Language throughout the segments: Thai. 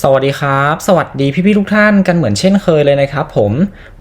สวัสดีครับ สวัสดีพี่ๆทุกท่านกันเหมือนเช่นเคยเลยนะครับผม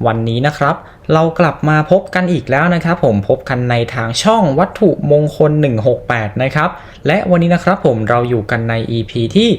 วันนี้นะครับ เรากลับมาพบกันอีกแล้วนะครับ ผมพบกันในทางช่องวัตถุมงคล 168 นะครับ และวันนี้นะครับผมเราอยู่กันใน EP ที่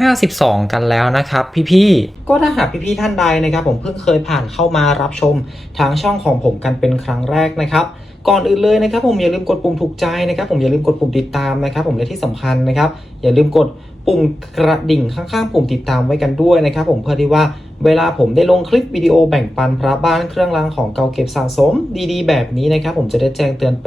252 กันแล้วนะครับ พี่ๆก็ถ้าหากพี่ๆท่านใดนะครับ ผมเพิ่งเคยผ่านเข้ามารับชมทางช่องของผมกันเป็นครั้งแรกนะครับก่อนอื่นเลยนะครับ ผมอย่าลืมกดปุ่มถูกใจนะครับ ผมอย่าลืมกดปุ่มติดตามนะครับ ผมและที่สำคัญนะครับ อย่าลืมกด ปุ่มกระดิ่งข้างๆ ปุ่มติดตามไว้กันด้วยนะครับผมเพื่อที่ว่าเวลาผมได้ลงคลิปวิดีโอแบ่งปันพระบ้านเครื่องรางของเก่าเก็บสะสมดีๆ แบบนี้นะครับผมจะได้แจ้งเตือนไป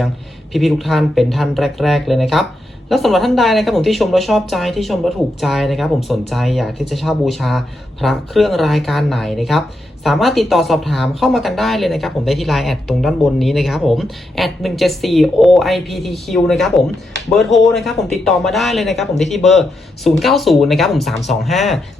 ยังพี่ๆทุกท่านเป็นท่านแรก ๆ เลยนะครับ แล้วสำหรับท่านใดนะครับผมที่ชมแล้วชอบใจที่ชมแล้วถูกใจนะครับ ผมสนใจอยากที่จะเช่าบูชาพระเครื่องรายการไหนนะครับสามารถติดต่อสอบถามเข้ามากันได้เลยนะครับ ผมได้ที่ไลน์แอดตรงด้านบนนี้นะครับผมแอด174 OIPTQ นะครับผมเบอร์โทรนะครับผมติดต่อมาได้เลยนะครับผมได้ที่เบอร์ 090นะครับผม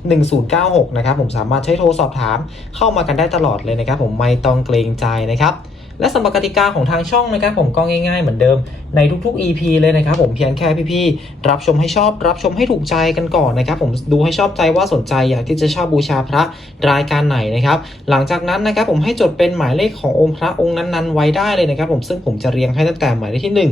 325 1096 นะครับผมสามารถใช้โทรสอบถามเข้ามากันได้ตลอดเลยนะครับ ผมไม่ต้องเกรงใจนะครับ และสำหรับกติกาของทางช่องนะครับผมก็ง่ายๆเหมือนเดิมในทุกๆ EP เลยนะครับผมเพียงแค่พี่ๆรับชมให้ชอบรับชมให้ถูกใจกันก่อนนะครับผมดูให้ชอบใจว่าสนใจอยากที่จะเช่าบูชาพระรายการไหนนะครับหลังจากนั้นนะครับผมให้จดเป็นหมายเลขขององค์พระองค์นั้นๆ ไว้ได้เลยนะครับผมซึ่งผมจะเรียงให้ตั้งแต่หมายเลขที่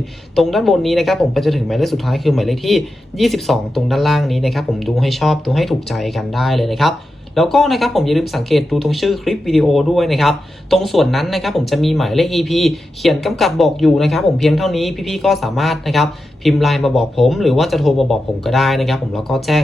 1 ตรงด้านบนนี้นะครับผมไปจนถึงหมายเลขสุดท้ายคือหมายเลขที่ 22 ตรงด้านล่างนี้นะครับผมดูให้ชอบดูให้ถูกใจกันได้เลยนะครับ แล้วก็นะครับผมอย่าลืมสังเกตดูตรงชื่อคลิปวิดีโอด้วยนะครับตรงส่วนนั้นนะครับผมจะมีหมายเลข EP เขียนกำกับบอกอยู่นะครับผมเพียงเท่านี้พี่ๆก็สามารถนะครับ พิมพ์ไลน์มาบอกผม หรือว่าจะโทรมาบอกผมก็ได้นะครับ ผมแล้วก็แจ้ง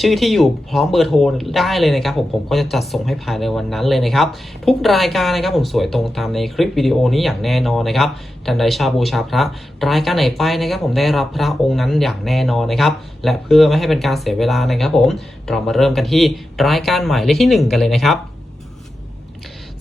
ชื่อที่อยู่พร้อมเบอร์โทรได้เลยนะครับผมผมก็จะจัดส่งให้ภายในวันนั้นเลยนะครับ ทุกรายการนะครับผมสวยตรงตามในคลิปวิดีโอนี้อย่างแน่นอนนะครับท่านใดชาบูชาพระ รายการไหนไปนะครับ ผมได้รับพระองค์นั้นอย่างแน่นอนนะครับ และเพื่อไม่ให้เป็นการเสียเวลานะครับ ผมเรามาเริ่มกันที่รายการใหม่เลขที่หนึ่งกันเลยนะครับ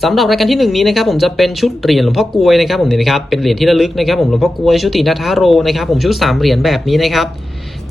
สำหรับรายการที่หนึ่งนี้นะครับผมจะเป็นชุดเหรียญหลวงพ่อกลวยนะครับผมเนี่ยนะครับเป็นเหรียญที่ระลึกนะครับผมหลวงพ่อกลวยชุตินาทาโรนะครับผมชุดสามเหรียญแบบนี้นะครับ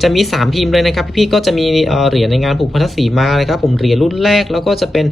จะมี 3 พิมพ์เลยนะครับพี่ๆก็จะมีเหรียญในงานผูกพัทธสีมานะครับผมเหรียญรุ่นแรกแล้วก็จะเป็น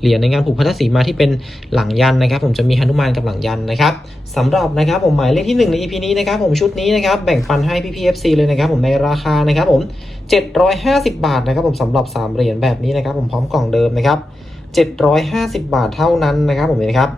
เหรียญในงานผูกพัทธสีมาที่เป็นหลังยันนะครับ ผมจะมีหนุมานกับหลังยันนะครับสำหรับนะครับผมหมายเลขที่ 1 ใน EP นี้นะครับผมชุดนี้นะครับแบ่งปันให้พี่ๆ FC เลยนะครับผมในราคานะครับผม 750 บาทนะครับผมสำหรับ 3 เหรียญแบบนี้นะครับผมพร้อมกล่องเดิมนะครับ 750 บาทเท่านั้นนะครับผมนี่นะครับ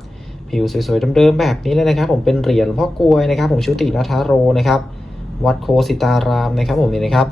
ผิวสวยๆเดิมๆแบบนี้เลยนะครับ ผมเป็นเหรียญพ่อกลวยนะครับ ผมชุตินาทาโรนะครับ วัดโคสิตารามนะครับ ผมนี่นะครับ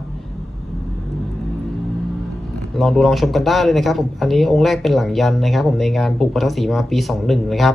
ลองดูลองชมกันได้เลยนะครับ ผมอันนี้องค์แรกเป็นหลังยันนะครับ ผมในงานผูกพัทธสีมาปี 21 นะครับ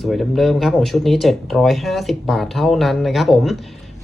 สวยๆเดิมๆครับผมชุดนี้ 750 บาทเท่านั้นนะครับผม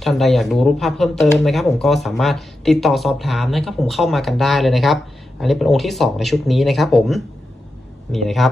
ท่านใดอยากดูรูปภาพเพิ่มเติมนะครับ ผมก็สามารถติดต่อสอบถามนะครับ ผมเข้ามากันได้เลยนะครับ อันนี้เป็นองค์ที่ 2 ในชุดนี้นะครับ ผมนี่นะครับ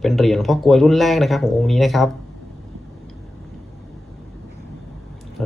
เป็นเหรียญหลวงพ่อกลวยรุ่นแรกนะครับ ขององค์นี้นะครับ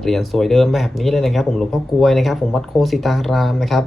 เหรียญสวยเดิมแบบนี้เลยนะครับ ผมหลวงพ่อกลวยนะครับ ผมวัดโคสิตารามนะครับ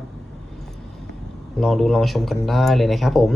ลองดูลองชมกันได้เลยนะครับผม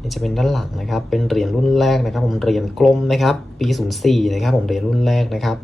นี่จะเป็นด้านหลังนะครับ เป็นเหรียญรุ่นแรกนะครับ ผมเหรียญกลมนะครับ ปี 04 นะครับ ผมเหรียญรุ่นแรกนะครับ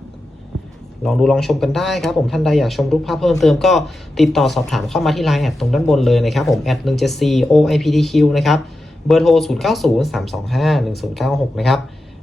ลองดูลองชมกันได้ครับผมท่านใดอยากชมรูปภาพเพิ่มเติมก็ติดต่อสอบถามเข้ามาที่ไลน์แอดตรงด้านบนเลยนะครับผมแอด174 OIPTQ นะครับเบอร์โทร 0 9 0 3 2 5 1 0 9 6 นะครับ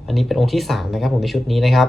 อันนี้เป็นองค์ที่ 3 นะครับผมในชุดนี้นะครับ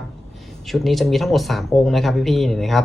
ชุดนี้จะมีทั้งหมด 3 องค์นะครับพี่ๆนี่นะครับ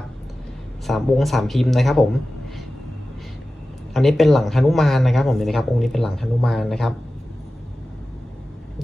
3 องค์ 3 พิมพ์นะครับผม อันนี้เป็นหลังหนุมานนะครับผมนี่นะครับ องค์นี้เป็นหลังหนุมานนะครับ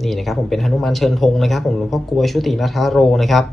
นี่นะครับผมเป็นหนุมานเชิญธงนะครับ ผมหลวงพ่อกลวยชุตินาทาโรนะครับ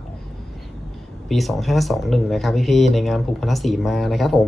ปี 2521 นะครับพี่ๆในงานผูกพันธสีมานะครับผม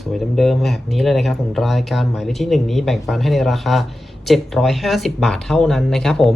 สวยๆเดิมๆแบบนี้เลยนะครับผมรายการหมายเลขที่ 1 นี้แบ่งปันให้ในราคา 750 บาทเท่านั้นนะครับผม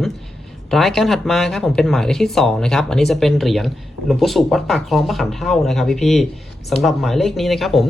รายการถัดมาครับผมเป็นหมายเลขที่2นะครับอันนี้จะเป็นเหรียญหลวงปู่สุขวัดปากคลองมะขามเท่านะครับพี่ๆสำหรับหมายเลขนี้นะครับผม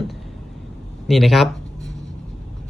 นี่นะครับ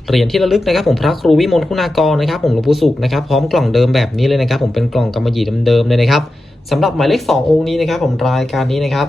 เหรียญที่ระลึกนะครับผมพระครูวิมลคุณากรนะครับผมหลวงปู่สุขนะครับพร้อมกล่องเดิมแบบนี้เลยนะครับ ผมเป็นกล่องกำมะหยี่เดิมๆเลยนะครับ สำหรับหมายเลข 2 องค์นี้นะครับผมรายการนี้นะครับ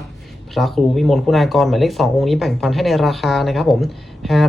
พระครูวิมลคุณากรหมายเลข 2 องค์นี้แบ่งปันให้ในราคานะครับผม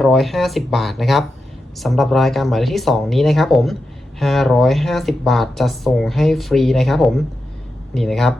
550 บาทนะครับสำหรับรายการหมายเลขที่ 2 นี้นะครับผม 550 บาทจะส่งให้ฟรีนะครับผมนี่นะครับ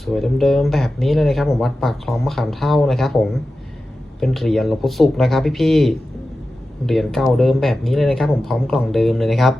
สวยๆเดิมๆแบบนี้เลยนะครับ ผมวัดปากคลองมะขามเท่านะครับผมเป็นเหรียญหลวงปู่ศุกร์นะครับพี่ๆเหรียญเก่าเดิมแบบนี้เลยนะครับ ผมพร้อมกล่องเดิมเลยนะครับ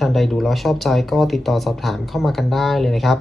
ท่านใดดูแล้วชอบใจก็ติดต่อสอบถามเข้ามากันได้เลยนะครับ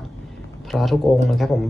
พระทุกองค์นะครับผม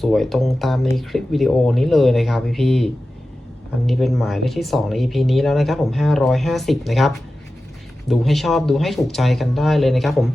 สวยตรงตามในคลิปวิดีโอนี้เลยนะครับพี่ๆอันนี้เป็นหมายเลขที่ 2 ใน EP นี้แล้วนะครับผม 550 นะครับ ดูให้ชอบดูให้ถูกใจกันได้เลยนะครับผม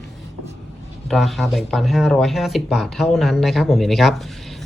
ราคาแบ่งปัน 550 บาทเท่านั้นนะครับ ผมเห็นไหมครับ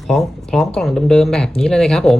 พร้อมพร้อมกล่องเดิมๆแบบนี้เลยนะครับผม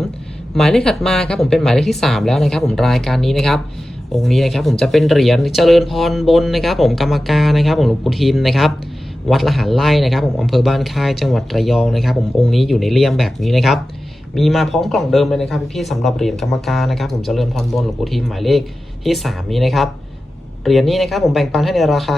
หมายเลขถัดมาครับผมเป็นหมายเลขที่ 3 แล้วนะครับ ผมรายการนี้นะครับ องค์นี้นะครับผมจะเป็นเหรียญเจริญพรบนนะครับ ผมกรรมการนะครับผมหลวงปู่ทิมนะครับ วัดละหารไร่นะครับ ผมอำเภอบ้านค่ายจังหวัดระยองนะครับ ผมองค์นี้อยู่ในเลี่ยมแบบนี้นะครับ มีมาพร้อมกล่องเดิมเลยนะครับพี่ๆสำหรับเหรียญกรรมการนะครับ ผมเจริญพรบนหลวงปู่ทิมหมายเลขที่ 3 นี้นะครับเหรียญนี้นะครับผมแบ่งปันให้ในราคา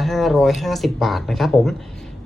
550 บาทนะครับ ผม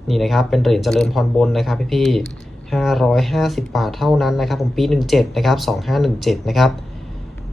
นี่นะครับเป็นเหรียญเจริญพรบนนะครับพี่ๆ550 บาทเท่านั้นนะครับ ผมปี 17 นะครับ 2517 นะครับ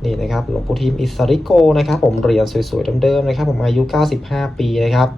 นี่นะครับหลวงปู่ทิมอิสริโกนะครับผมเหรียญสวยๆเดิมๆนะครับผมอายุ 95 ปีนะครับ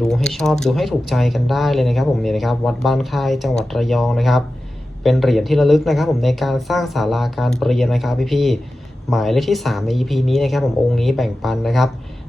ดูให้ชอบดูให้ถูกใจกันได้เลยนะครับ ผมเนี่ยนะครับวัดบ้านค่ายจังหวัดระยองนะครับ เป็นเหรียญที่ระลึกนะครับ ผมในการสร้างศาลาการประเรียนนะครับพี่ๆหมายเลขที่ 3 ใน EP นี้นะครับ ผมองค์นี้แบ่งปันนะครับ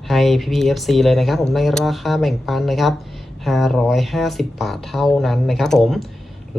ให้พี่ๆ FC เลยนะครับ ผมในราคาแบ่งปันนะครับ550 บาทเท่านั้นนะครับ ผม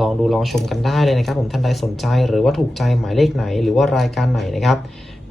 ลองดูลองชมกันได้เลยนะครับ ผมท่านใดสนใจหรือว่าถูกใจหมายเลขไหน หรือว่ารายการไหนนะครับ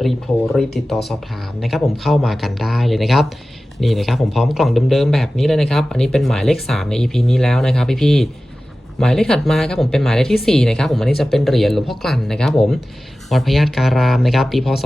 รีบโทรรีบติดต่อสอบถามนะครับ ผมเข้ามากันได้เลยนะครับนี่นะครับผมพร้อมกล่องเดิมๆแบบนี้เลยนะครับ อันนี้เป็นหมายเลข 3 ใน EP นี้แล้วนะครับพี่ๆหมายเลขถัดมาครับผมเป็นหมายเลขที่4นะครับผมอันนี้จะเป็นเหรียญหลวงพ่อกลั่นนะครับ ผมวัดพญาตการามนะครับปีพศ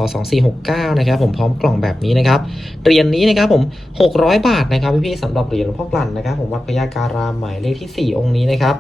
2469นะครับผมพร้อมกล่องแบบนี้นะครับเหรียญนี้นะครับผม600 บาทนะครับพี่ๆสำหรับเหรียญหลวงพ่อกลั่นนะครับ ผมวัดพญาการามหมายเลขที่ 4 องค์นี้นะครับ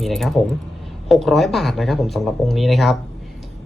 นี่นะครับผม600 บาทนะครับผมสำหรับองค์นี้นะครับ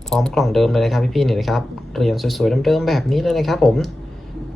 พร้อมกล่องเดิมเลยนะครับพี่ๆนี่นะครับเหรียญสวยๆเดิมๆแบบนี้เลยนะครับ ผม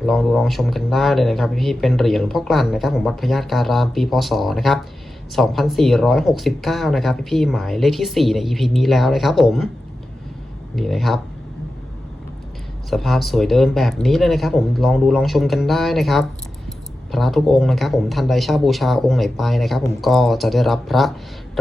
ลองดูลองชมกันได้เลยนะครับพี่ๆเป็นเหรียญหลวงพ่อกลั่นนะครับ ผมวัดพญาตการามปีพศนะครับ2469 นะครับพี่ๆหมายเลขที่ 4 ใน EP นี้แล้วนะครับผมนี่นะครับ สภาพสวยเดิมแบบนี้เลยนะครับ ผมลองดูลองชมกันได้นะครับ พระทุกองค์นะครับ ผมท่านใดชาบูชาองค์ไหนไปนะครับ ผมก็จะได้รับพระ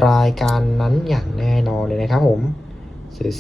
รายการนั้นอย่างแน่นอนเลยนะครับ ผม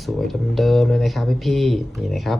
สวยๆเดิมๆเลยนะครับพี่ๆนี่นะครับ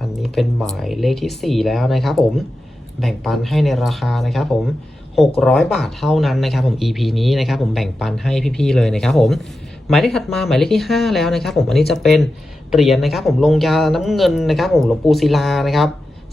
อันนี้เป็นหมายเลขที่ 4 แล้วนะครับ ผมแบ่งปันให้ในราคานะครับผม600 บาทเท่านั้นนะครับ ผม EP นี้นะครับผมแบ่งปันให้พี่ๆเลยนะครับ ผมหมายเลขถัดมาหมายเลขที่ 5 แล้วนะครับ ผมอันนี้จะเป็นเหรียญนะครับ ผมลงยาน้ำเงินนะครับ ผมหลวงปู่ศิลานะครับ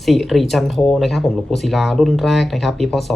สิริจันโทนะครับผมหลวงปู่ศิลารุ่นแรกนะครับ ปีพศ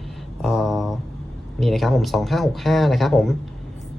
25นี่นะครับผม 2565 นะครับผม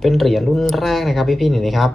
เป็นเหรียญรุ่นแรกนะครับพี่ๆนี่นะครับ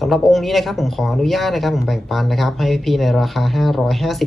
สำหรับองค์นี้นะครับผมขออนุญาตนะครับผมแบ่งปันนะครับ ให้พี่ในราคา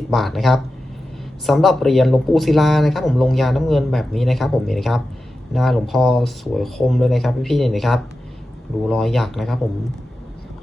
550 บาทนะครับสำหรับเหรียญหลวงปู่ศิลานะครับ ผมลงยาน้ำเงินแบบนี้นะครับ ผมนี่นะครับหน้าหลวงพ่อสวยคมเลยนะครับ พี่ๆนี่นะครับดูรอยหยักนะครับ ผม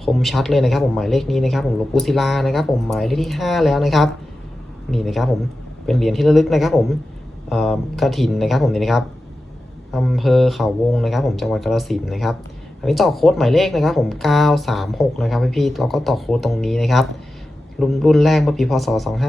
คมชัดเลยนะครับ ผมหมายเลขนี้นะครับ ผมหลวงปู่ศิลานะครับ ผมหมายเลขที่ 5 แล้วนะครับ นี่นะครับ ผมเป็นเหรียญที่ระลึกนะครับ ผมกระถินนะครับ ผมนี่นะครับอำเภอเขาวงนะครับ ผมจังหวัดกาฬสินธุ์นะครับ อันนี้ต่อโค้ดหมายเลขนะครับ ผม 936 นะครับพี่ๆเราก็ต่อโค้ดตรงนี้นะครับรุ่นรุ่นแรกเมื่อปีพศ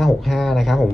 2565 นะครับ ผม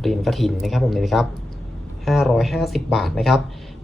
เหรียญกระถินนะครับ ผมนี่นะครับ550 บาทนะครับ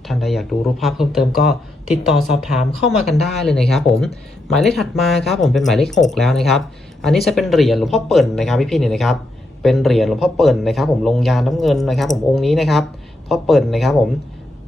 ท่านใดอยากดูรูปภาพเพิ่มเติมก็ติดต่อสอบถามเข้ามากันได้เลยนะครับผมหมายเลขถัดมาครับผมเป็นหมายเลข 6 แล้วนะครับ อันนี้จะเป็นเหรียญหลวงพ่อเปิ่นนะครับพี่ๆเนี่ยนะครับเป็นเหรียญหลวงพ่อเปิ่นนะครับ ผมลงยาน้ำเงินนะครับ ผมองค์นี้นะครับพ่อเปิ่นนะครับผม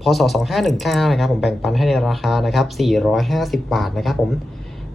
พศ2519นะครับผมแบ่งปันให้ในราคานะครับ450 บาทนะครับ ผม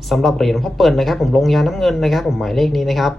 สำหรับเหรียญหลวงพ่อเปิ่นนะครับ ผมลงยาน้ำเงินนะครับ ผมหมายเลขนี้นะครับ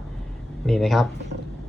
นี่นะครับ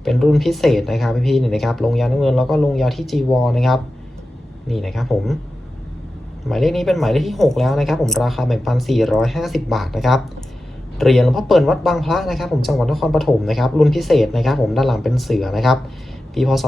เป็นรุ่นพิเศษนะครับพี่ๆนี่นะครับ ลงยาน้ำเงินแล้วก็ลงยาที่จีวรนะครับ นี่นะครับผม หมายเลขนี้เป็นหมายเลขที่ 6 แล้วนะครับ ผมราคาแบ่งปัน 450 บาทนะครับเหรียญหลวงพ่อเปิ่นวัดบางพระนะครับ ผมจังหวัดนครปฐมนะครับรุ่นพิเศษนะครับ ผมด้านหลังเป็นเสือนะครับ ปีพศ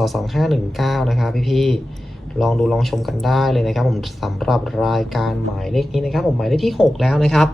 2519 นะครับพี่ๆลองดูลองชมกันได้เลยนะครับ ผมสำหรับรายการหมายเลขนี้นะครับ ผมหมายเลขที่ 6 แล้วนะครับ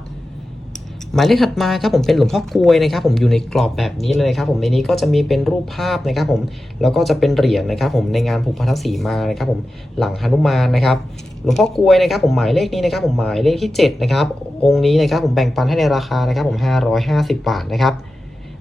หมายเลขถัดมาครับผมเป็นหลวงพ่อกลวยนะครับผมอยู่ในกรอบแบบนี้เลยนะครับผมในนี้ก็จะมีเป็นรูปภาพนะครับผมแล้วก็จะเป็นเหรียญนะครับผมในงานผูกพันธสีมานะครับผมหลังหนุมานนะครับหลวงพ่อกลวยนะครับผมหมายเลขนี้นะครับผมหมายเลขที่7นะครับองค์นี้นะครับผมแบ่งปันให้ในราคานะครับผม 550 บาทนะครับ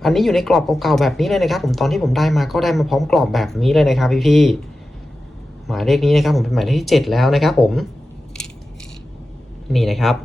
อันนี้อยู่ในกรอบเก่าๆแบบนี้เลยนะครับผมตอนที่ผมได้มาก็ได้มาพร้อมกรอบแบบนี้เลยนะครับพี่ๆหมายเลขนี้นะครับผมเป็นหมายเลขที่ 7 แล้วนะครับผมนี่นะครับ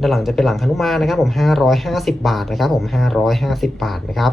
ด้านหลังจะเป็นหลังหนุมานนะครับ ผม 550 บาทนะครับ ผม 550 บาทนะครับ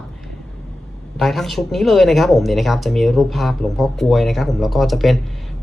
ได้ทั้งชุดนี้เลยนะครับ ผมนี่นะครับ จะมีรูปภาพหลวงพ่อกลวยนะครับ ผมแล้วก็จะเป็น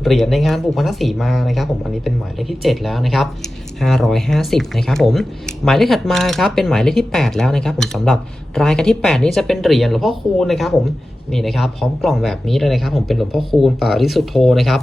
เหรียญในงานบุพนสีมานะครับ ผมอันนี้เป็นหมายเลขที่ 7 แล้วนะครับ550นะครับผมหมายเลขถัดมาครับเป็นหมายเลขที่ 8 แล้วนะครับ ผมสำหรับรายการที่ 8 นี้จะเป็นเหรียญหลวงพ่อคูณนะครับ ผมนี่นะครับ พร้อมกล่องแบบนี้เลยนะครับ ผมเป็นหลวงพ่อคูณปาริสุทโธนะครับ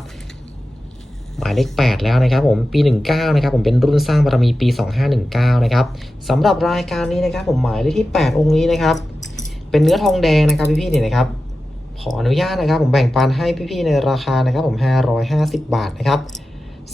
หมายเลข 8 แล้วนะครับผมปี 19 นะครับผมเป็นรุ่นสร้างบารมีปี 2519 นะครับสำหรับรายการนี้นะครับ ผมหมายเลขที่ 8 องค์นี้นะครับ เป็นเนื้อทองแดงนะครับพี่ๆเนี่ยนะครับขออนุญาตนะครับ ผมแบ่งปันให้พี่ๆในราคานะครับผม 550 บาทนะครับ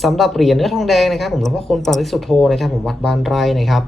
สำหรับเหรียญเนื้อทองแดงนะครับผมหลวงพ่อคุณปาริสุทโธนะครับผมวัดบ้านไร่นะครับ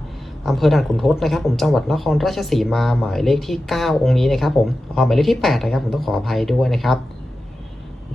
อำเภอด่านขุนทดนะครับผมจังหวัดนครราชสีมาหมายเลขที่ 9 องค์นี้นะครับผมอ๋อหมายเลขที่ 8 นะครับผมต้องขออภัยด้วยนะครับ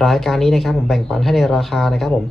รายการนี้นะครับผมแบ่งปันให้ในราคานะครับผม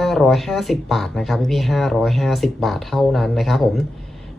550 บาทนะครับพี่ๆ550 บาทเท่านั้นนะครับผม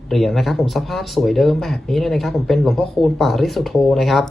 เหรียญนะครับผมสภาพสวยเดิมแบบนี้เลยนะครับ ผมเป็นหลวงพ่อคูณป่าริสุทโธนะครับ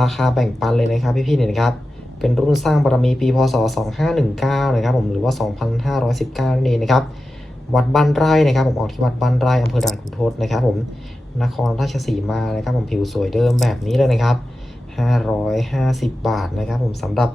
ราคาแบ่งปันเลยนะครับพี่ๆเนี่ยนะครับเป็นรุ่นสร้างบารมีปีพศ 2519 นะครับผมหรือว่า 2519นั่นเองนะครับวัดบ้านไร่นะครับ ผมออกที่วัดบ้านไร่อำเภอด่านขุนทดนะครับ ผมนครราชสีมานะครับ ผมผิวสวยเดิมแบบนี้เลยนะครับ 550 บาทนะครับผมสำหรับ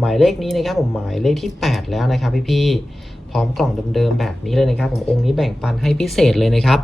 หมายเลขนี้นะครับผมหมายเลขที่ 8 แล้วนะครับพี่ๆพร้อมกล่องเดิมๆแบบนี้เลยนะครับ ผมองค์นี้แบ่งปันให้พิเศษเลยนะครับ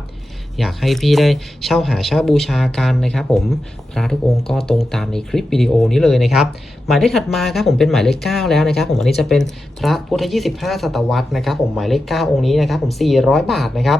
อยากให้พี่ได้เช่าหาเช่าบูชากันนะครับผมพระทุกองค์ก็ตรงตามในคลิปวิดีโอนี้เลยนะครับ หมายเลขถัดมาครับผมเป็นหมายเลข 9 แล้วนะครับ ผมอันนี้จะเป็นพระพุทธ 25 ศตวรรษนะครับผมหมายเลข 9 องค์นี้นะครับ ผม 400 บาทนะครับ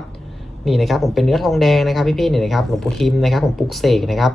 นี่นะครับผมเป็นเนื้อทองแดงนะครับพี่ๆนี่นะครับหลวงปู่ทิมนะครับ ผมปลุกเสกนะครับ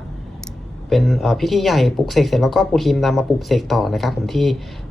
เป็นพิธีใหญ่ปลุกเสกเสร็จแล้วก็ปูทิมนำมาปลุกเสกต่อนะครับ ผมที่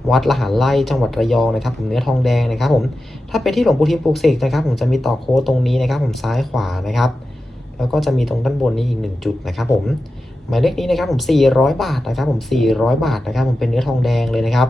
วัดละหารไร่จังหวัดระยองนะครับ ผมเนื้อทองแดงนะครับ ผมถ้าเป็นที่หลวงปูทิมปลุกเสกนะครับ ผมจะมีต่อโค้ดตรงนี้นะครับ ผมซ้ายขวานะครับ แล้วก็จะมีตรงด้านบนนี้อีกหนึ่งจุดนะครับผมหมายเลขนี้นะครับ ผม 400 บาทนะครับ ผม 400 บาทนะครับ ผมเป็นเนื้อทองแดงเลยนะครับ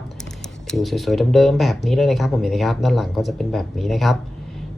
ผิวสวยๆเดิมๆแบบนี้เลยนะครับ ผมเห็นนะครับ ด้านหลังก็จะเป็นแบบนี้นะครับ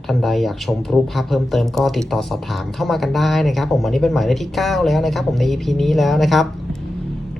ท่านใดอยากชมรูปภาพเพิ่มเติมก็ติดต่อสอบถามเข้ามากันได้นะครับ ผมวันนี้เป็นหมายเลขที่ 9 แล้วนะครับ ผมใน EP นี้แล้วนะครับ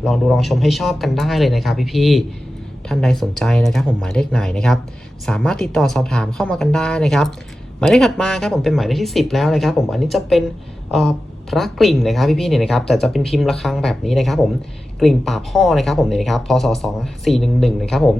ลองดูลองชมให้ชอบกันได้เลยนะครับ พี่ๆท่านใดสนใจนะครับ ผมหมายเลขไหนนะครับ สามารถติดต่อสอบถามเข้ามากันได้นะครับ หมายเลขถัดมาครับผมเป็นหมายเลขที่ 10 แล้วนะครับ ผมอันนี้จะเป็นเอ่อ พระกลิ่งนะครับพี่ๆเนี่ยนะครับแต่จะเป็นพิมพ์ระฆังแบบนี้นะครับผมกลิ่งป่าบพ่อนะครับผมเนี่ยนะครับพศ2411นะครับผม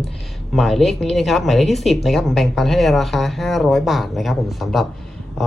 หมายเลขนี้นะครับหมายเลขที่ 10นะครับผมแบ่งปันให้ในราคา 500 บาทนะครับผมสำหรับ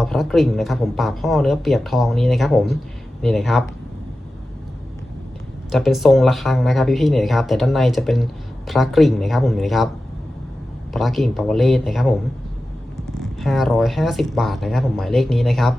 พระกลิ่งนะครับผมป่าบพ่อเนื้อเปียกทองนี้นะครับผมนี่นะครับ จะเป็นทรงระฆังนะครับพี่ๆเนี่ยนะครับแต่ด้านในจะเป็นพระกลิ่งนะครับผมเนี่ยนะครับพระกลิ่งปวเรศนะครับผม550 บาทนะครับผมหมายเลขนี้นะครับ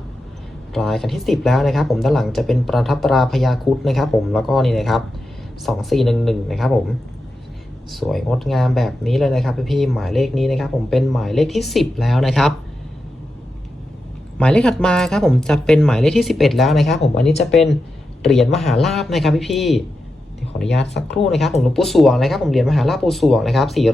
รายกันที่ 10 แล้วนะครับ ผมด้านหลังจะเป็นประทับตราพญาคุดนะครับ ผมแล้วก็นี่นะครับ 2411 นะครับผมสวยงดงามแบบนี้เลยนะครับพี่ๆหมายเลขนี้นะครับ ผมเป็นหมายเลขที่ 10 แล้วนะครับ หมายเลขถัดมาครับ ผมจะเป็นหมายเลขที่ 11 แล้วนะครับ ผมอันนี้จะเป็นเหรียญมหาลาภนะครับพี่ๆเดี๋ยวขออนุญาตสักครู่นะครับ ผมหลวงปู่สวงนะครับ ผมเหรียญมหาลาภปู่สวงนะครับ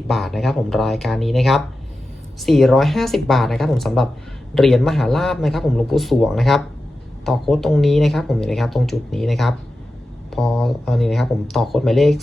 450 บาทนะครับ ผมรายการนี้นะครับ 450 บาทนะครับ ผมสำหรับ เหรียญมหาลาภนะครับ ผมหลวงปู่สวงนะครับ ต่อโค้ดตรงนี้นะครับ ผมเนี่ยนะครับ ตรงจุดนี้นะครับ พอเอานี่นะครับ ผมต่อโค้ดหมายเลข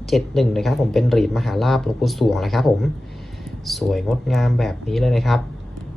271 นะครับ ผมเป็นเหรียญมหาลาภหลวงปู่สวงนะครับ ผมสวยงดงามแบบนี้เลยนะครับ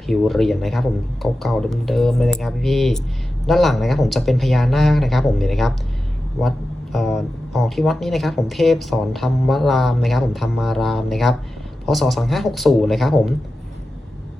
ผิวเหรียญนะครับ ผมเก่าๆเดิมๆเลยนะครับพี่ด้านหลังนะครับ ผมจะเป็นพญานาคนะครับ ผมเนี่ยนะครับ วัดเอ่อออกที่วัดนี้นะครับ ผมเทพสอนธรรมรามนะครับ ผมธรรมารามนะครับพศ2560 นะครับผม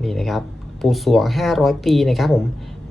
นี่นะครับ ปู่สวง 500 ปีนะครับผม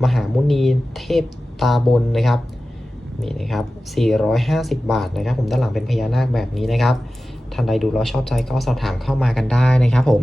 มหามุนีเทพตาบนนะครับนี่นะครับ 450 บาทนะครับ ผมด้านหลังเป็นพญานาคแบบนี้นะครับท่านใดดูแล้วชอบใจก็สอบถามเข้ามากันได้นะครับผม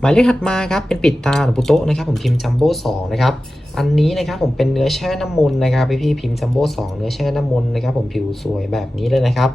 หมายเลขถัดมาครับเป็นปิดตาหลวงปู่โตะนะครับผมพิมพ์จัมโบ้สองนะครับอันนี้นะครับผมเป็นเนื้อแช่น้ำมนต์นะครับพี่พี่พิมพ์จัมโบ้สองเนื้อแช่น้ำมนต์นะครับผมผิวสวยแบบนี้เลยนะครับ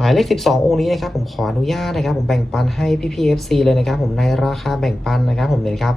หมายเลข 12 องค์นี้นะครับผมขออนุญาตนะครับ ผมแบ่งปันให้พี่พีเอฟซีเลยนะครับ ผมในราคาแบ่งปันนะครับ ผมเนี่ยครับ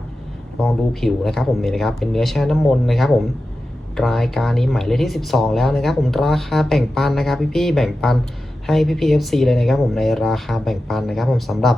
ลองดูผิวนะครับ ผมเนี่ยนะครับเป็นเนื้อแช่น้ำมนต์นะครับ ผมรายการนี้หมายเลขที่ 12 แล้วนะครับ ผมราคาแบ่งปันนะครับ พี่พี่แบ่งปันให้พี่พีเอฟซีเลยนะครับ ผมในราคาแบ่งปันนะครับ ผมสำหรับ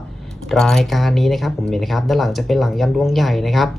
รายการนี้นะครับ ผมเนี่ยนะครับ ด้านหลังจะเป็นหลังยันดวงใหญ่นะครับ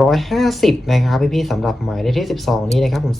450 นะครับพี่ๆสำหรับหมายเลขที่ 12 นี้นะครับ ผม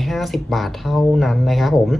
450 บาทเท่านั้นนะครับผม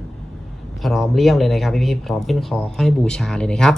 พร้อมเลี่ยมเลยนะครับพี่ๆพร้อมขึ้นคอห้อยบูชาเลยนะครับ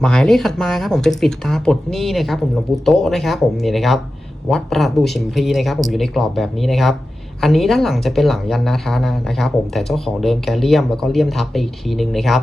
หมายเลขถัดมาครับผมเป็นปิดตาปลดหนี้นะครับ ผมหลวงปู่โตนะครับ ผมนี่นะครับ วัดประดูฉิมพลีนะครับ ผมอยู่ในกรอบแบบนี้นะครับ อันนี้ด้านหลังจะเป็นหลังยันนาทานานะครับ ผมแต่เจ้าของเดิมแกเลี่ยมแล้วก็เลี่ยมทับไปอีกทีหนึ่งนะครับ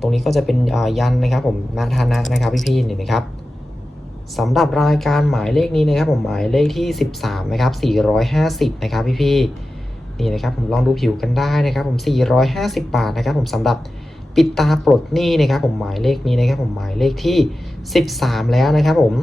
ตรงนี้ก็จะเป็นยันนะครับ ผมนาธานะนะครับพี่ๆนี่นะครับสำหรับรายการหมายเลขนี้นะครับ ผมหมายเลขที่ 13 นะครับ 450 นะครับพี่ๆ นี่นะครับผมลองดูผิวกันได้นะครับผม 450 บาทนะครับผมสำหรับปิดตาปลดหนี้นะครับ ผมหมายเลขนี้นะครับ ผมหมายเลขที่ 13 แล้วนะครับ ผม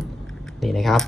นี่นะครับ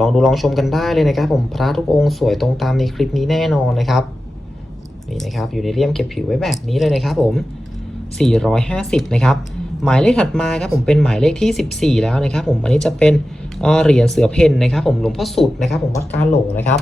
ลองดูลองชมกันได้เลยนะครับ ผมพระทุกองค์สวยตรงตามในคลิปนี้แน่นอนนะครับนี่นะครับอยู่ในเลี่ยมเก็บผิวไว้แบบนี้เลยนะครับ ผม 450 นะครับ หมายเลขถัดมาครับผมเป็นหมายเลขที่ 14 แล้วนะครับ ผมอันนี้จะเป็น เหรียญเสือเพ่นนะครับผมหลวงพ่อสุดนะครับ ผมวัดการหลงนะครับ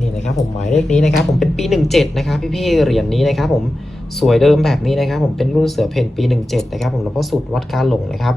นี่นะครับผมหมายเลขนี้นะครับ ผมเป็นปี 17 นะครับ พี่ๆเหรียญนี้นะครับ ผมสวยเดิมแบบนี้นะครับ ผมเป็นรุ่นเสือเพ่นปี 17 นะครับ ผมหลวงพ่อสุดวัดการหลงนะครับ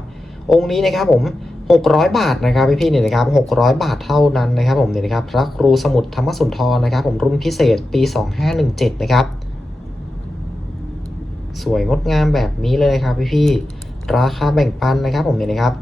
องค์นี้นะครับผม 600 บาทนะครับพี่ๆเนี่ยนะครับ 600 บาทเท่านั้นนะครับ ผมเนี่ยนะครับ พระครูสมุทรธรรมสุนทรนะครับ ผมรุ่นพิเศษปี 2517 นะครับ สวยงดงามแบบนี้เลยครับพี่ๆราคาแบ่งปันนะครับ ผมเนี่ยนะครับ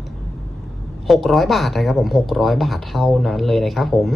600 บาทนะครับผม 600 บาทเท่านั้นเลยนะครับผม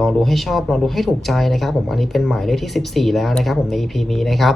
ลองดูให้ชอบลองดูให้ถูกใจนะครับ ผมอันนี้เป็นหมายเลขที่ 14 แล้วนะครับ ผมใน EP นี้นะครับ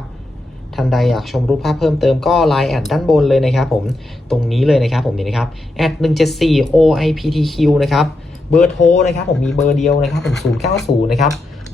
ท่านใดอยากชมรูปภาพเพิ่มเติมก็ไลน์แอดด้านบนเลยนะครับ ผมตรงนี้เลยนะครับผมนี่นะครับแอด174 OIPTQ นะครับเบอร์โทรนะครับ ผมมีเบอร์เดียวนะครับผม090นะครับ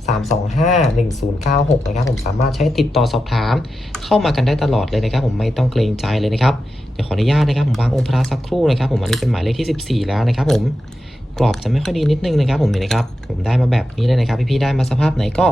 325 1096 นะครับผมสามารถใช้ติดต่อสอบถาม เข้ามากันได้ตลอดเลยนะครับ ผมไม่ต้องเกรงใจเลยนะครับเดี๋ยวขออนุญาตนะครับ ผมวางองค์พระสักครู่นะครับ ผมอันนี้เป็นหมายเลขที่ 14 แล้วนะครับ ผมกรอบจะไม่ค่อยดีนิดนึงนะครับ ผมนี่นะครับ ผมได้มาแบบนี้เลยนะครับ พี่ๆได้มาสภาพไหนก็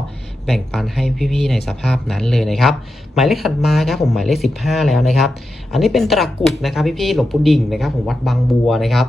แบ่งปันให้พี่ๆในสภาพนั้นเลยนะครับ หมายเลขถัดมาครับผมหมายเลข 15 แล้วนะครับ อันนี้เป็นตะกุดนะครับพี่ๆหลวงปู่ดิ่งนะครับ ผมวัดบางบัวนะครับ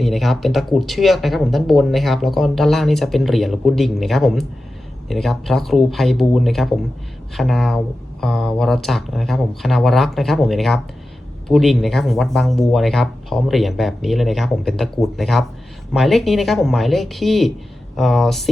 นี่นะครับเป็นตะกุดเชือกนะครับ ผมด้านบนนะครับ แล้วก็ด้านล่างนี่จะเป็นเหรียญหลวงปู่ดิ่งนะครับ ผม นี่นะครับพระครูไพบูลย์นะครับผมคณาวรจักรนะครับผมคณาวรักษ์นะครับผมนี่นะครับปูดิ่งนะครับผมวัดบางบัวนะครับ พร้อมเหรียญแบบนี้เลยนะครับผมเป็นตะกุดนะครับ หมายเลขนี้นะครับผมหมายเลขที่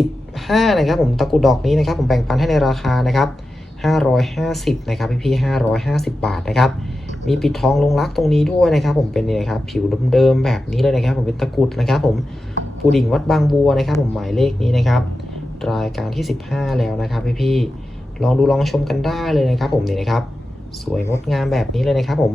15นะครับผมตะกุดดอกนี้นะครับผมแบ่งปันให้ในราคานะครับ550นะครับพี่พี่550บาทนะครับมีปิดทองลงรักตรงนี้ด้วยนะครับ ผมเป็นเนี่ยครับผิวเดิมๆแบบนี้เลยนะครับ ผมเป็นตะกุดนะครับ ผมปูดิ่งวัดบางบัวนะครับ ผมหมายเลขนี้นะครับ รายการที่ 15 แล้วนะครับพี่พี่ๆลองดูลองชมกันได้เลยนะครับผมนี่นะครับ สวยงดงามแบบนี้เลยนะครับ ผม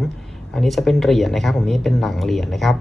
อันนี้จะเป็นเหรียญนะครับ ผมนี่เป็นหลังเหรียญนะครับ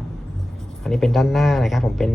อันนี้เป็นด้านหน้านะครับ ผมเป็น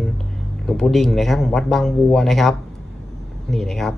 หลวงปู่ดิ่งนะครับ ผมวัดบางบัวนะครับ นี่นะครับ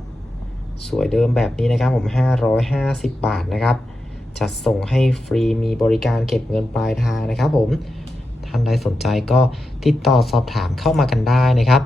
สวยเดิมแบบนี้นะครับ ผม 550 บาทนะครับ จัดส่งให้ฟรีมีบริการเก็บเงินปลายทางนะครับ ผมท่านใดสนใจก็ติดต่อสอบถามเข้ามากันได้นะครับ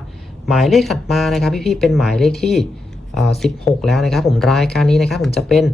หมายเลขถัดมานะครับพี่ๆเป็นหมายเลขที่ 16 แล้วนะครับ ผมรายการนี้นะครับ ผมจะเป็น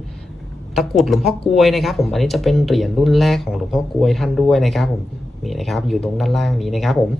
ตะกรุดหลวงพ่อกลวยนะครับ ผมอันนี้จะเป็นเหรียญรุ่นแรกของหลวงพ่อกลวยท่านด้วยนะครับ ผมนี่นะครับ อยู่ตรงด้านล่างนี้นะครับ ผม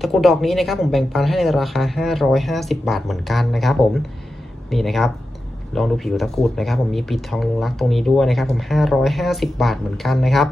ตะกรุดดอกนี้นะครับ ผมแบ่งปันให้ในราคา 550 บาทเหมือนกันนะครับ ผมนี่นะครับลองดูผิวตะกรุดนะครับ ผมมีปิดทองลงรักตรงนี้ด้วยนะครับ ผม 550 บาทเหมือนกันนะครับ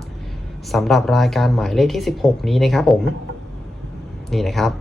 สำหรับรายการหมายเลขที่ 16 นี้นะครับ ผมนี่นะครับ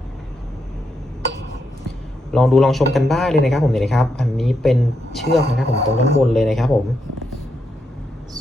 ลองดูลองชมกันได้เลยนะครับ ผมเนี่ยนะครับ อันนี้เป็นเชือกนะครับ ผมตรงด้านบนเลยนะครับ ผม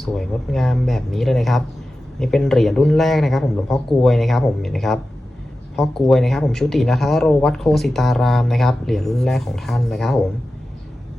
สวยงดงามแบบนี้เลยนะครับ นี่เป็นเหรียญรุ่นแรกนะครับ ผมหลวงพ่อกลวยนะครับ ผมเห็นนะครับพ่อกลวยนะครับ ผมชุตินาทาโรวัดโคสิตารามนะครับเหรียญรุ่นแรกของท่านนะครับ ผม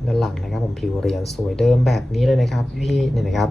ด้านหลังนะครับ ผมผิวเหรียญสวยเดิมแบบนี้เลยนะครับ พี่เนี่ยนะครับ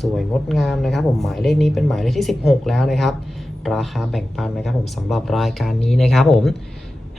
สวยงดงามนะครับ ผมหมายเลขนี้เป็นหมายเลขที่ 16 แล้วนะครับ ราคาแบ่งปันนะครับ ผมสำหรับรายการนี้นะครับ ผม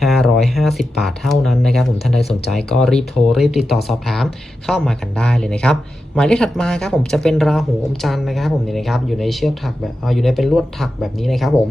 550 บาทเท่านั้นนะครับ ผมท่านใดสนใจก็รีบโทรรีบติดต่อสอบถามเข้ามากันได้เลยนะครับ หมายเลขถัดมาครับผมจะเป็นราหูอมจันทร์นะครับ ผมนี่นะครับอยู่ในเชือกถักแบบออยู่ในเป็นลวดถักแบบนี้นะครับ ผม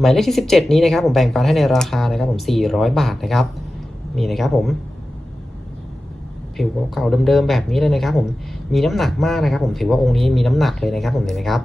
หมายเลขที่ 17 นี้นะครับ ผมแบ่งปันให้ในราคานะครับ ผม 400 บาทนะครับนี่นะครับผม ผิวเก่าเดิมๆแบบนี้เลยนะครับ ผมมีน้ำหนักมากนะครับ ผมถือว่าองค์นี้มีน้ำหนักเลยนะครับ ผมเนี่ยนะครับ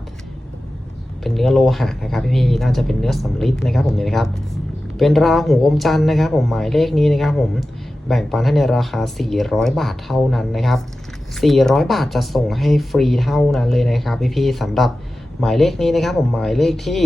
เป็นเนื้อโลหะนะครับพี่ๆน่าจะเป็นเนื้อสำริดนะครับ ผมเนี่ยนะครับ เป็นราหูอมจันทร์นะครับ ผมหมายเลขนี้นะครับ ผมแบ่งปันให้ในราคา 400 บาทเท่านั้นนะครับ 400 บาทจะส่งให้ฟรีเท่านั้นเลยนะครับพี่ๆสำหรับหมายเลขนี้นะครับ ผมหมายเลขที่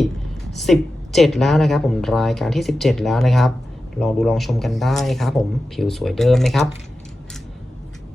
17 แล้วนะครับ ผมรายการที่ 17 แล้วนะครับ ลองดูลองชมกันได้ครับ ผมผิวสวยเดิมนะครับ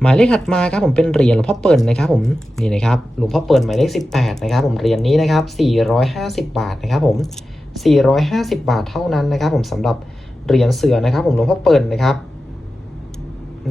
หมายเลขถัดมาครับ ผมเป็นเหรียญหลวงพ่อเปิ่นนะครับ ผมนี่นะครับหลวงพ่อเปิ่นหมายเลข 18 นะครับ ผมเหรียญนี้นะครับ 450 บาทนะครับ ผม 450 บาทเท่านั้นนะครับ ผมสำหรับเหรียญเสือนะครับ ผมหลวงพ่อเปิ่นนะครับ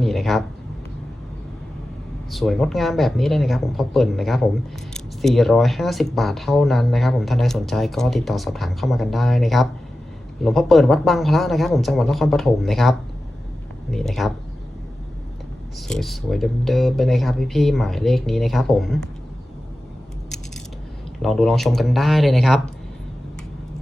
นี่นะครับ สวยงดงามแบบนี้เลยนะครับ ผมพ่อเปิดนะครับ ผม 450 บาทเท่านั้นนะครับ ผมท่านใดสนใจก็ติดต่อสอบถามเข้ามากันได้นะครับ หลวงพ่อเปิดวัดบางพระนะครับ ผมจังหวัดนครปฐมนะครับ นี่นะครับ สวยๆเดิมๆไปนะครับพี่ๆหมายเลขนี้นะครับ ผมลองดูลองชมกันได้เลยนะครับ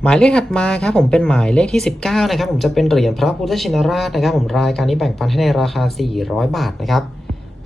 หมายเลขถัดมาครับผมเป็นหมายเลขที่ 19นะครับผมจะเป็นเหรียญพระพุทธชินราชนะครับ ผมรายการนี้แบ่งปันให้ในราคา 400 บาทนะครับ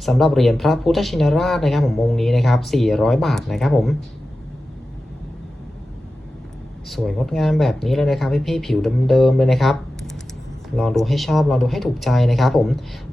สำหรับเหรียญพระพุทธชินราชนะครับ ผมองค์นี้นะครับ 400 บาทนะครับผมสวยงดงามแบบนี้เลยนะครับพี่ๆผิวเดิมๆเลยนะครับ ลองดูให้ชอบลองดูให้ถูกใจนะครับผม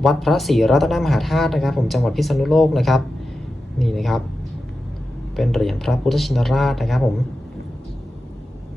วัดพระศรีรัตนมหาธาตุนะครับ ผมจังหวัดพิษณุโลกนะครับ นี่นะครับ เป็นเหรียญพระพุทธชินราชนะครับผม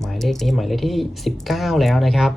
หมายเลขนี้หมายเลขที่ 19 แล้วนะครับ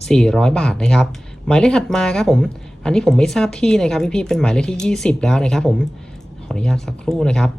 400 บาทนะครับ หมายเลขถัดมาครับผม อันนี้ผมไม่ทราบที่นะครับพี่ๆเป็นหมายเลขที่ 20 แล้วนะครับ ผมขออนุญาตสักครู่นะครับ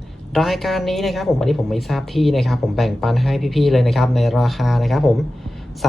รายการนี้นะครับ ผมอันนี้ผมไม่ทราบที่นะครับ ผมแบ่งปันให้พี่ๆเลยนะครับ ในราคานะครับ ผม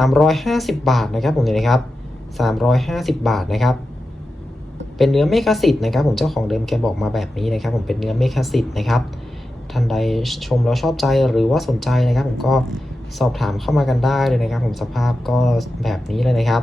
350 บาทนะครับ ผมเนี่ยนะครับ 350 บาทนะครับเป็นเนื้อเมฆสิทธิ์นะครับ ผมเจ้าของเดิมแกบอกมาแบบนี้นะครับ ผมเป็นเนื้อเมฆสิทธิ์นะครับท่านใดชมแล้วชอบใจหรือว่าสนใจนะครับ ผมก็ สอบถามเข้ามากันได้เลยนะครับ ผมสภาพก็แบบนี้เลยนะครับ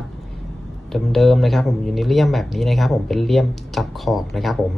เดิมๆนะครับผมอยู่ในเลี่ยมแบบนี้นะครับ ผมเป็นเลี่ยมจับขอบนะครับ ผม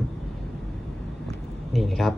นี่นะครับ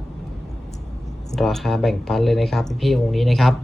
ราคาแบ่งปันเลยนะครับ พี่ๆองค์นี้นะครับ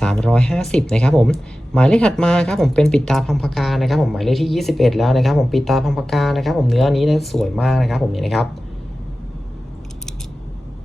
350 นะครับผมหมายเลขถัดมาครับผมเป็นปิดตาพังพกานะครับ ผมหมายเลขที่ 21 แล้วนะครับ ผมปิดตาพังพกานะครับ ผมเนื้อนี้นี่ยสวยมากนะครับ ผมนี่นะครับ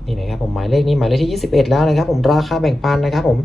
นี่นะครับผมหมายเลขนี้หมายเลขที่ 21 แล้วนะครับ ผมราคาแบ่งปันนะครับ ผม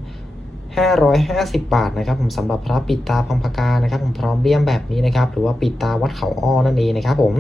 550 บาทนะครับผมสำหรับพระปิดตาพังพกานะครับผมพร้อมเลี่ยมแบบนี้นะครับ หรือว่าปิดตาวัดเขาอ้อนั่นเองนะครับผม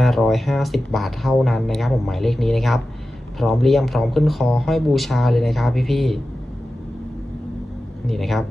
550 บาทเท่านั้นนะครับ ผมหมายเลขนี้นะครับ พร้อมเลี่ยมพร้อมขึ้นคอห้อยบูชาเลยนะครับ พี่ๆนี่นะครับ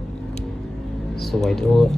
สวย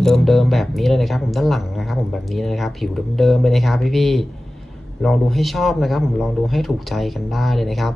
เดิมๆแบบนี้เลยนะครับ ผมด้านหลังนะครับ ผมแบบนี้เลยนะครับ ผิวเดิมๆเลยนะครับ พี่ๆลองดูให้ชอบนะครับ ผมลองดูให้ถูกใจกันได้เลยนะครับ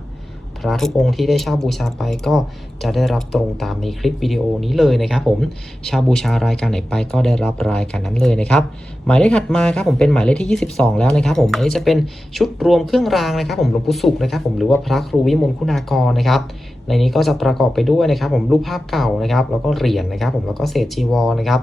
พระทุกองค์ที่ได้เช่าบูชาไปก็จะได้รับตรงตามในคลิปวิดีโอนี้เลยนะครับผมเช่าบูชารายการไหนไปก็ได้รับรายการนั้นเลยนะครับหมายเลขถัดมาครับผมเป็นหมายเลขที่ 22 แล้วนะครับผมอันนี้จะเป็นชุดรวมเครื่องรางนะครับ ผมหลวงปู่สุขนะครับ ผมหรือว่าพระครูวิมลคุณากรนะครับในนี้ก็จะประกอบไปด้วยนะครับ ผมรูปภาพเก่านะครับ แล้วก็เหรียญนะครับ ผมแล้วก็เศษจีวรนะครับ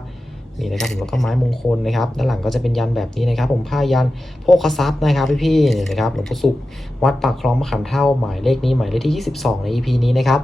นี่นะครับผมแล้วก็ไม้มงคลนะครับ ด้านหลังก็จะเป็นยันแบบนี้นะครับ ผมผ้ายันโภคทรัพย์นะครับพี่ๆนี่นะครับหลวงปู่สุขวัดปากคลองมะขามเท่าหมายเลขนี้หมายเลขที่ 22 ใน EP นี้นะครับ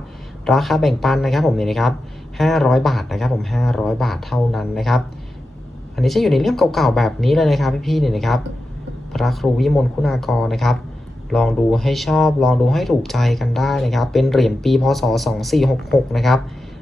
ราคาแบ่งปันนะครับ ผมเนี่ยนะครับ 500 บาทนะครับผม 500 บาทเท่านั้นนะครับ อันนี้จะอยู่ในเล่มเก่าๆแบบนี้เลยนะครับ พี่ๆเนี่ยนะครับ พระครูวิมลคุณากรนะครับ ลองดูให้ชอบลองดูให้ถูกใจกันได้นะครับ เป็นเหรียญปีพศ 2466 นะครับ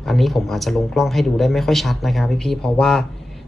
อันนี้ผมอาจจะลงกล้องให้ดูได้ไม่ค่อยชัดนะครับ พี่ๆเพราะว่า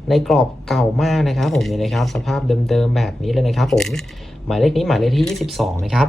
ในกรอบเก่ามากนะครับผมเนี่ยนะครับสภาพเดิมๆแบบนี้เลยนะครับผมหมายเลขนี้หมายเลขที่ 22 นะครับ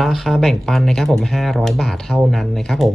ราคาแบ่งปันนะครับผม 500 บาทเท่านั้นนะครับผม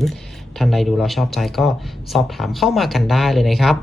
ท่านใดดูเราชอบใจก็สอบถามเข้ามากันได้เลยนะครับ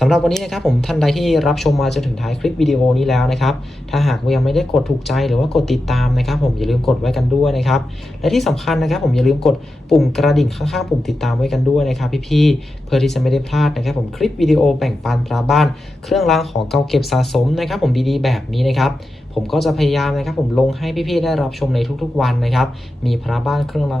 สำหรับวันนี้นะครับผมท่านใดที่รับชมมาจนถึงท้ายคลิปวิดีโอนี้แล้วนะครับ ถ้าหากยังไม่ได้กดถูกใจหรือว่ากดติดตามนะครับ ผมอย่าลืมกดไว้กันด้วยนะครับ และที่สำคัญนะครับ ผมอย่าลืมกดปุ่มกระดิ่งข้างๆปุ่มติดตามไว้กันด้วยนะครับ พี่ๆเพื่อที่จะไม่ได้พลาดนะครับ ผมคลิปวิดีโอแบ่งปันตราบ้าน เครื่องรางของเก่าเก็บสะสมนะครับ ผมดีๆแบบนี้นะครับ ผมก็จะพยายามนะครับ ผมลงให้พี่ๆได้รับชมในทุกๆวันนะครับ มีพระบ้านเครื่องรา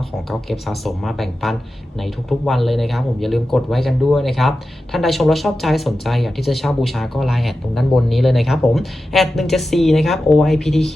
งของเก่าเก็บสะสมมาแบ่งปันในทุกๆวันเลยนะครับ ผมอย่าลืมกดไว้กันด้วยนะครับ ท่านใดชมแล้วชอบใจสนใจอยากที่จะเช่าบูชาก็ไลน์แอดตรงด้านบนนี้เลยนะครับผมแอด174นะครับ OIPTQ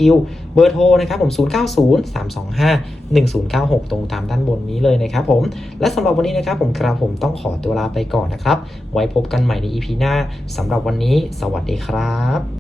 เบอร์โทรนะครับผม090 325 1096ตรงตามด้านบนนี้เลยนะครับผมและสำหรับวันนี้นะครับผมกระผมต้องขอตัวลาไปก่อนนะครับ ไว้พบกันใหม่ใน EP หน้าสำหรับวันนี้ สวัสดีครับ